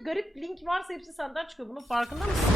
garip link varsa hepsi senden çıkıyor. Bunun farkında mısın?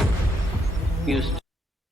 You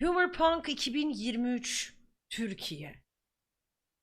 Humor Punk 2023 Türkiye.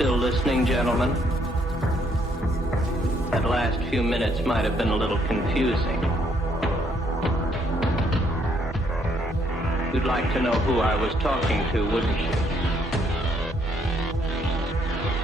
still listening, gentlemen? That last few minutes might have been a little confusing. You'd like to know who I was talking to, wouldn't you?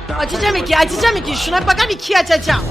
Now, Açacağım iki, açacağım iki. Şuna bakar iki açacağım.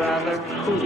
Rather cool.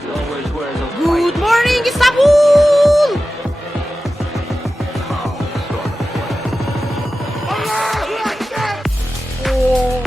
She always wears a Good morning İstanbul. Oo.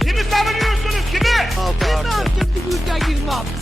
Kimi savunuyorsunuz kimi?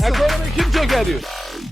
Ekonomi kim çökeriyor?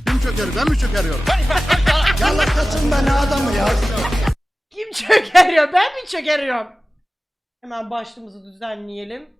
Kim çöker? Ben mi çökeriyorum? Yalakasın ben adamı ya. Kim çökeriyor? Ben mi çökeriyorum? Hemen başlığımızı düzenleyelim.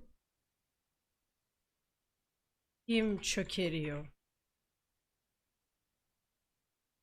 Kim çökeriyor?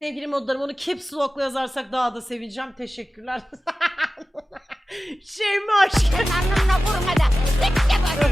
Sevgili modlarım onu caps lock'la yazarsak daha da sevineceğim. Teşekkürler. Şeyma geldin.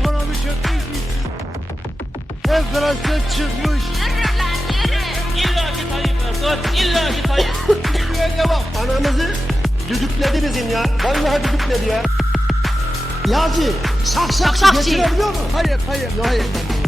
Ekonomi çökmüş. Enflasyon çıkmış. Anamızı düdükledi bizim ya. Vallahi düdükledi ya. Yazi, saksakçı Saksakçı. getirebiliyor mu? Hayır, hayır, hayır.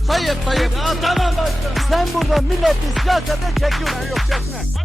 Hayır, hayır. Ya tamam başkanım. Sen burada milleti siyasete çekiyorsun. Yok çekme.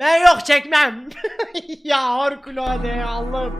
Ben yok çekmem. ya harikulade ya Allah'ım.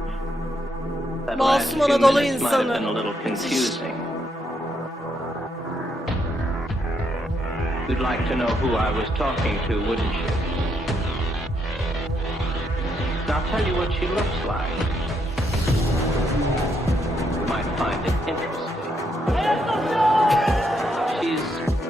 Masum Anadolu insanı. You'd like to know who I was talking to, wouldn't you? I'll tell you what she looks like. You might find it interesting. She's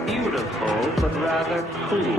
beautiful, but rather cool.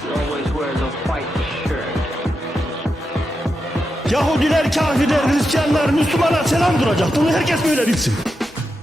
She always wears a white shirt. Yahudiler, kafirler, Hristiyanlar, Müslümanlar selam duracak. Bunu herkes böyle bilsin.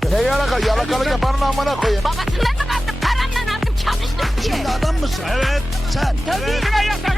Hey yalaka, yalakalık yapanın amına koyayım. Babasından mı kaldım? Paramla aldım çalıştım diye. Şimdi adam mısın? Evet. Sen. Kime yasakına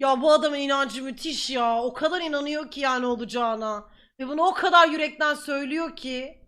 Ya bu adamın inancı müthiş ya. O kadar inanıyor ki yani olacağına. Ve bunu o kadar yürekten söylüyor ki.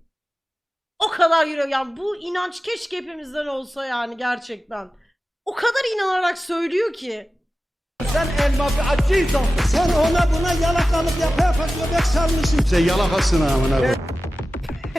O kadar yürek. Yani bu inanç keşke hepimizden olsa yani gerçekten. O kadar inanarak söylüyor ki. Sen elma bir acıysan. Sen ona buna yalakalık yapa yapa göbek salmışsın. Sen yalakasın amına.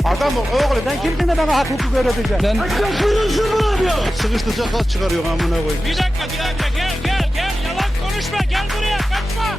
Adam oğlum sen kimsin de bana haklılık öğreteceksin? Ben... Sıkıştıracak az çıkarıyor amına koy. Bir dakika bir dakika gel konuşma gel buraya kaçma.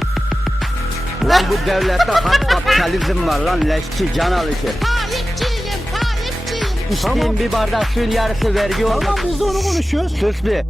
Lan bu devlette hak kapitalizm var lan leşçi can alıcı. Tayyipçiyim, Tayyipçiyim. İçtiğin bir bardak suyun yarısı vergi oldu. Tamam biz de onu konuşuyoruz. Sus bir.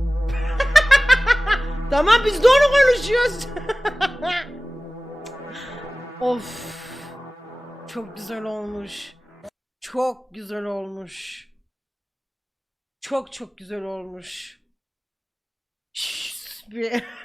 Tamam biz de onu konuşuyoruz. of. Çok güzel olmuş. Çok güzel olmuş. Çok çok güzel olmuş. Şşş, bir